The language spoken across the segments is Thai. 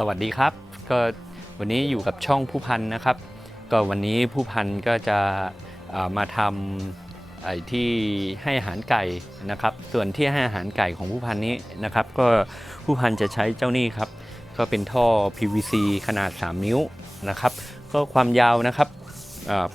สวัสดีครับ ก็วันนี้อยู่กับช่องผู้พันนะครับ ก็วันนี้ผู้พันก็จะามาทำไอ้ที่ให้อาหารไก่นะครับ ส่วนที่ให้อาหารไก่ของผู้พันนี้นะครับ ก็ผู้พันจะใช้เจ้านี่ครับ ก็เป็นท่อ PVC ขนาด 3 นิ้วนะครับ ก็ความยาวนะครับ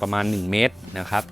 ประมาณ 1 เมตรนะครับ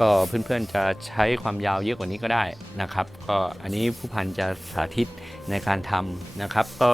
ก็เพื่อนๆจะใช้ความยาวเยอะกว่านี้ก็ได้นะครับ ก็อันนี้ผู้พันจะสาธิตในการทำนะครับ ก็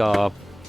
ก็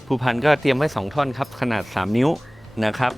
ผู้พันก็เตรียมไว้2ท่อนครับขนาด 3 นิ้วนะครับ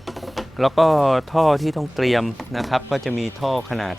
แล้วก็ท่อที่ต้องเตรียมนะครับ ก็จะมีท่อขนาด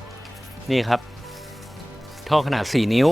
นี่ครับ ท่อขนาด 4 นิ้ว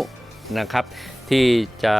นะครับ ที่จะ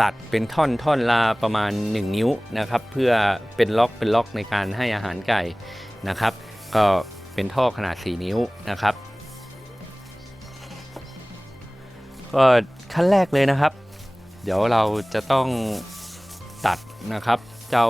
ตัดเป็นท่อนท่อนละประมาณ 1 นิ้วนะครับ เพื่อเป็นล็อกเป็นล็อกในการให้อาหารไก่นะครับ ก็เป็นท่อขนาด 4 นิ้วนะครับก็ขั้นแรกเลยนะครับ เดี๋ยวเราจะต้องตัดนะครับ เจ้า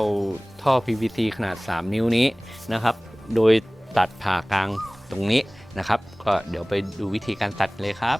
ท่อ PVC ขนาด 3 นิ้วนี้นะครับ โดยตัดผ่ากลางตรงนี้นะครับ ก็เดี๋ยวไปดูวิธีการตัดเลยครับ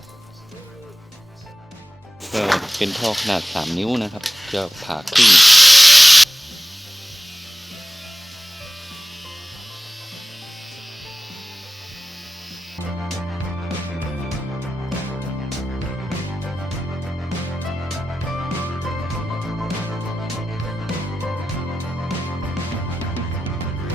ก็เป็นท่อขนาด 3 นิ้วนะครับจะผ่าครึ่ง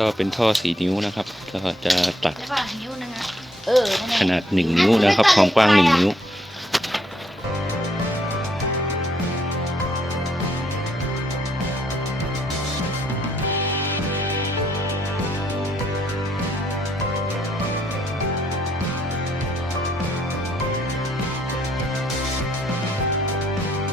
ก็เป็นท่อ4นิ้วนะครับก็จะตัดใช่ป่ะนิ้วนึงอะเออนั่นแหละขนาด1นิ้วนะครับ ความกว้าง1นิ้ว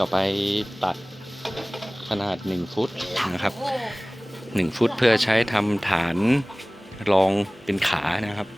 ต่อไปตัดขนาด 1 ฟุตนะครับโอ้1ฟุตเพื่อใช้ทำฐานรองเป็นขานะครับ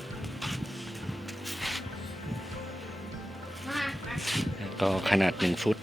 มามาก็ขนาด 1 ฟุต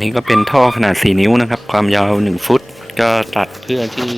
นี่ก็เป็นท่อขนาด 4 นิ้วนะครับ ความยาว 1 ฟุต ก็ตัดเพื่อที่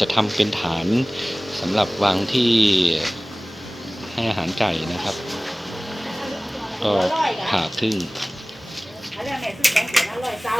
จะทำเป็นฐานสำหรับวางที่ให้อาหารไก่นะครับ ก็ผ่าครึ่งอันนี้แม่ซื้อแกงเขียวอร่อยเจ้า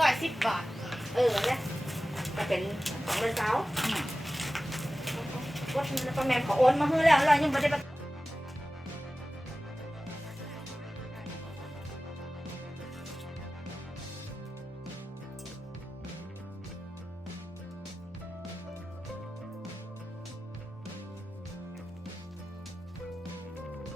ร้อยสิบบาท เออแล้วจะเป็นสองร้อยเจ้าวัดนี้แล้วก็แม่ขอโอนมาให้แล้วเรายังไม่ได้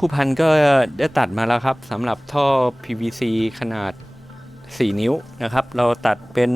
ผู้พันก็ได้ตัดมาแล้วครับสำหรับท่อ PVC ขนาด 4 นิ้วนะครับ เราตัดเป็น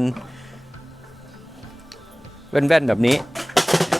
แว่นๆแบบนี้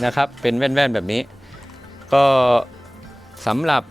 นะครับ เป็นแว่นๆแบบนี้ ก็สำหรับ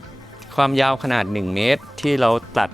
ความยาวขนาด 1 เมตร ที่เราตัด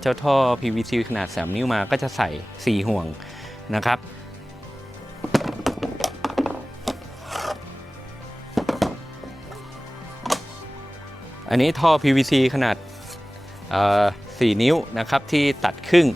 เจ้าท่อ PVC ขนาด 3 นิ้วมาก็จะใส่ 4 ห่วงนะครับ อันนี้ท่อ PVC ขนาดเอ่อ4นิ้วนะครับที่ตัดครึ่ง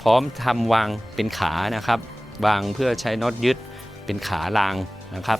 พร้อมทำวางเป็นขานะครับ วางเพื่อใช้น็อตยึดเป็นขารางนะครับ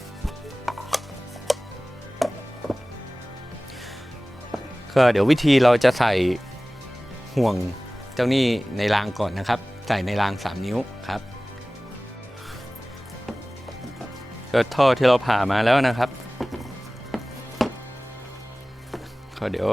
ก็เดี๋ยววิธีเราจะใส่ห่วงเจ้านี่ในรางก่อนนะครับ ใส่ในราง 3 นิ้วครับก็ท่อที่เราผ่ามาแล้วนะครับ ก็เดี๋ยว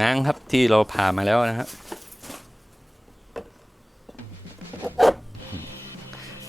ง้างครับที่เราผ่ามาแล้วนะครับ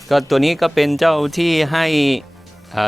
ก็ตัวนี้ก็เป็นเจ้าที่ให้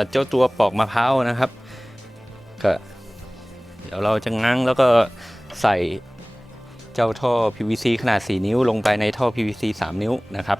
เจ้าตัวปอกมะพร้าวนะครับก็เดี๋ยวเราจะง้างแล้วก็ใส่เจ้าท่อ PVC ขนาด 4 นิ้วลงไปในท่อ PVC 3 นิ้วนะครับ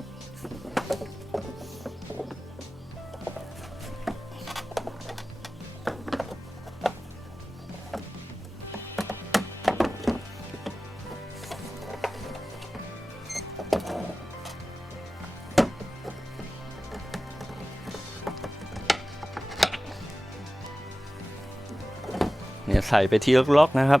ใส่ไปทีล็อกๆนะครับ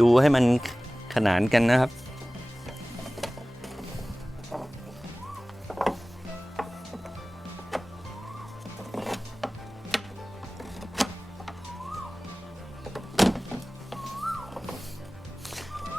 ดูให้มันขนานกันนะครับ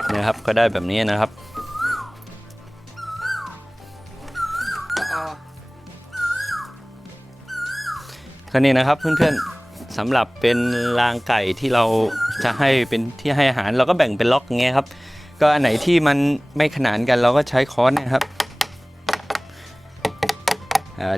เนี่ยครับก็ได้แบบนี้นะครับอ๋อก็นี่นะครับเพื่อนๆ สำหรับเป็นรางไก่ที่เราจะให้เป็นที่ให้อาหารเราก็แบ่งเป็นล็อกอย่างเงี้ยครับ ก็อันไหนที่มันไม่ขนานกันเราก็ใช้ค้อนนะครับ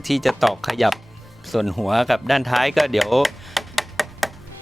ที่จะตอกขยับส่วนหัวกับด้านท้ายก็เดี๋ยว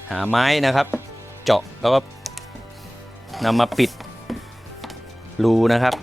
หาไม้นะครับ เจาะแล้วก็นำมาปิดรูนะครับ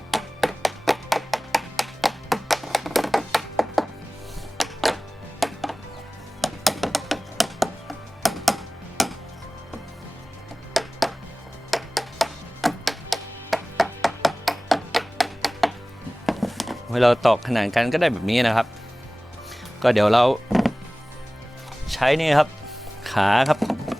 เราตอกขนานกันก็ได้แบบนี้นะครับ ก็เดี๋ยวเราใช้นี่ครับ ขาครับ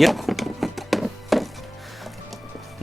ยึด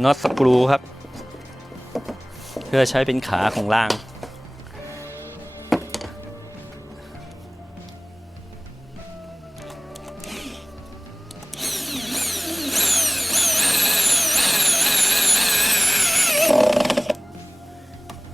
น็อตสกรูครับ เพื่อใช้เป็นขาของราง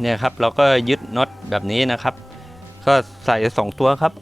เนี่ยครับเราก็ยึดน็อตแบบนี้นะครับ ก็ใส่สองตัวครับ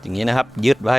อย่างนี้นะครับยึดไว้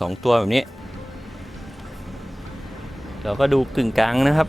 สองตัวแบบนี้ เราก็ดูกึ่งกลางนะครับ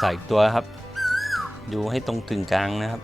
ใส่ตัวครับ ดูให้ตรงกึ่งกลางนะครับ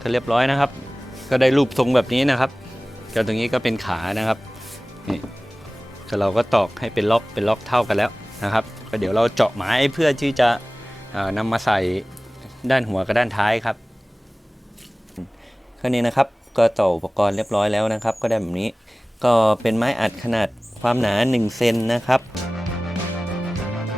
ก็เรียบร้อยนะครับ ก็ได้รูปทรงแบบนี้นะครับก็ตรงนี้ก็เป็นขานะครับนี่เราก็ตอกให้เป็นล็อกเป็นล็อกเท่ากันแล้วนะครับ ก็เดี๋ยวเราเจาะไม้เพื่อที่จะนำมาใส่ ด้านหัวกับด้านท้ายครับก็นี้นะครับก็ต่ออุปกรณ์เรียบร้อยแล้วนะครับ ก็ได้แบบนี้ ก็เป็นไม้อัดขนาดความหนา1เซนนะครับ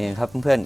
นี่ครับเพื่อน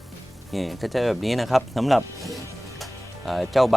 ๆนี่ก็จะแบบนี้นะครับสำหรับเจ้าใบ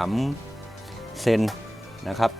13 เซนนะครับ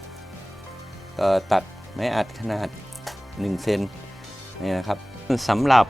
ตัดไม้อัดขนาด 1 เซนนี่นะครับสำหรับ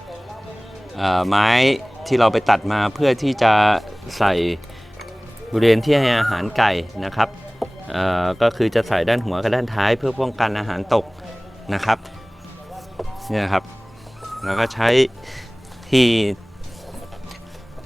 ไม้ที่เราไปตัดมาเพื่อที่จะใส่บริเวณที่ให้อาหารไก่นะครับก็คือจะใส่ด้านหัวกับด้านท้ายเพื่อป้องกันอาหารตกนะครับเนี่ยครับ แล้วก็ใช้ ที่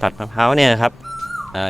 ตัดมะพร้าวเนี่ยนะครับ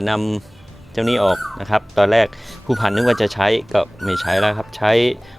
นำเจ้านี้ออกนะครับ ตอนแรกผู้พันนึกว่าจะใช้ก็ไม่ใช้แล้วครับ ใช้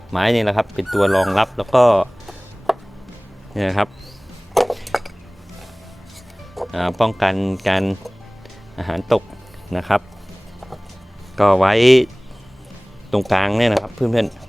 ไม้นี่แหละครับ เป็นตัวรองรับแล้วก็เนี่ยนะครับป้องกันการอาหารตกนะครับ ก็ไว้ตรงกลางเนี่ยนะครับเพื่อนๆ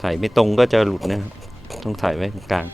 ใส่ไม่ตรงก็จะหลุดนะครับ ต้องใส่ไว้ตรงกลาง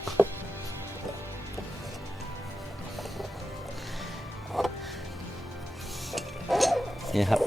นี่ครับ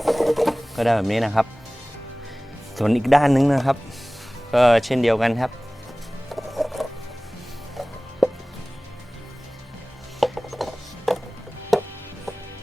ก็ได้แบบนี้นะครับ ส่วนอีกด้านนึงนะครับ ก็เช่นเดียวกันครับ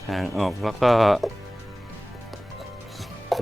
ทางออกแล้วก็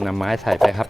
นำไม้ใส่ไปครับ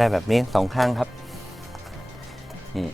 ได้แบบนี้สองข้างครับ นี่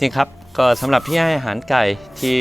จริงครับก็สำหรับที่ให้อาหารไก่ที่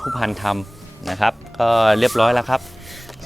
ผู้พันทำนะครับ ก็เรียบร้อยแล้วครับ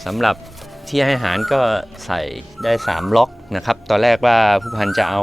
สำหรับที่ให้อาหารก็ใส่ได้ 3 ล็อกนะครับ ตอนแรกว่าผู้พันจะเอา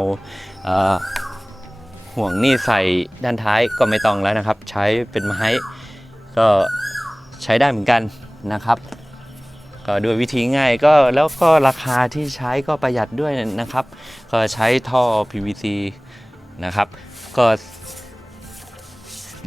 เอ่อห่วงนี่ใส่ด้านท้ายก็ไม่ต้องแล้วนะครับ ใช้เป็นไม้ก็ใช้ได้เหมือนกันนะครับ ด้วยวิธีง่ายก็แล้วก็ราคาที่ใช้ก็ประหยัดด้วยนะครับ ก็ใช้ท่อ PVC นะครับ ก็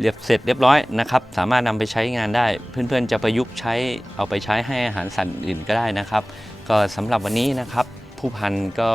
เรียบเสร็จเรียบร้อยนะครับ สามารถนำไปใช้งานได้ เพื่อนๆจะประยุกต์ใช้เอาไปใช้ให้อาหารสัตว์อื่นก็ได้นะครับ ก็สำหรับวันนี้นะครับ ผู้พันก็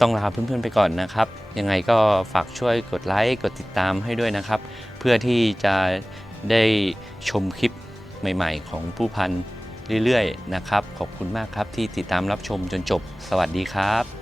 ต้องลาเพื่อนๆไปก่อนนะครับ ยังไงก็ฝากช่วยกดไลค์กดติดตามให้ด้วยนะครับ เพื่อที่จะได้ชมคลิปใหม่ ๆ ของผู้พัน เรื่อยๆนะครับ ขอบคุณมากครับที่ติดตามรับชมจนจบ สวัสดีครับ